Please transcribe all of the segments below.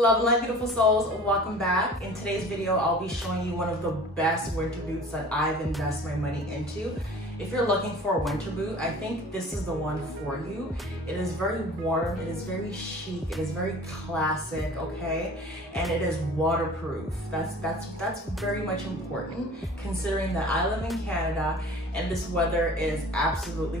Love Light Beautiful Souls, welcome back. In today's video, I'll be showing you one of the best winter boots that I've invested my money into. If you're looking for a winter boot, I think this is the one for you. It is very warm, it is very chic, it is very classic, okay? And it is waterproof. That's, that's, that's very much important considering that I live in Canada and this weather is absolutely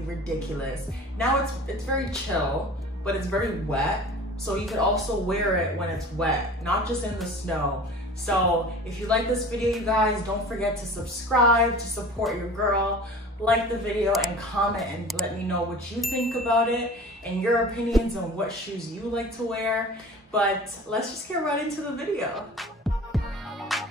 ridiculous. Now it's, it's very chill, but it's very wet. So you could also wear it when it's wet, not just in the snow. So if you like this video, you guys, don't forget to subscribe to support your girl like the video and comment and let me know what you think about it and your opinions on what shoes you like to wear. But let's just get right into the video.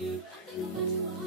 you. I do what you want.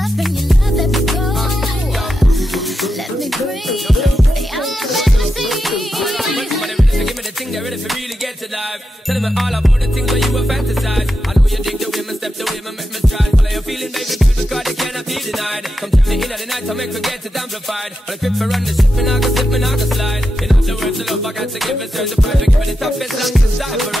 They're ready for really get to life. Me all about the things where you fantasize. I know you dig the way my step, the way my make me stride. Follow your feeling, baby, true because they cannot be denied. Come to me in the night, I make me get it amplified. But I grip for run the ship and I go slip and I go slide. In other words, the love I got to give is turn the pride. Give it the toughest, long to style for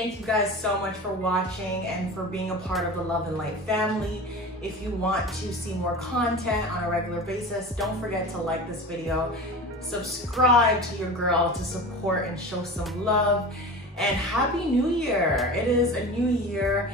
Thank you guys so much for watching and for being a part of the Love and Light family. If you want to see more content on a regular basis, don't forget to like this video, subscribe to your girl to support and show some love, and Happy New Year. It is a new year,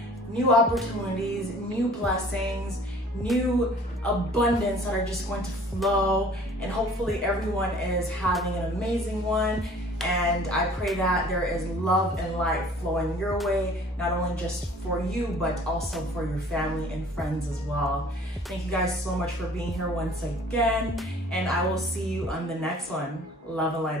new opportunities, new blessings, new abundance that are just going to flow, and hopefully everyone is having an amazing one And I pray that there is love and light flowing your way, not only just for you, but also for your family and friends as well. Thank you guys so much for being here once again, and I will see you on the next one. Love and light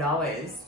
always.